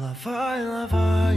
lá vai, lá vai.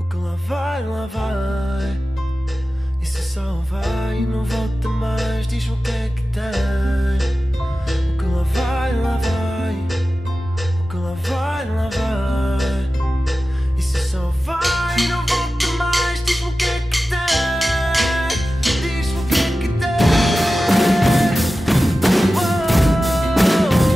O que lá vai, lá vai. E se só vai não volta mais,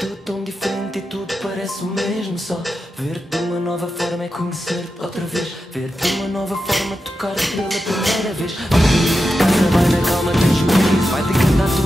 Tudo tão diferente e tudo parece o mesmo Só ver de uma nova forma é conhecer-te outra vez ver de uma nova forma, tocar-te pela primeira vez Passa bem na calma, tens juízo Vai-te cantar tudo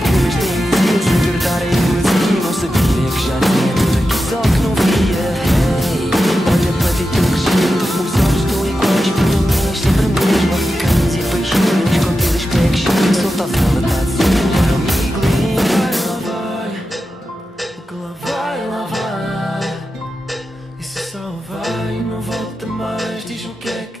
só vai, não volta mais, diz-me o que é que